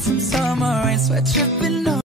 some summer rain, sweat dripping on.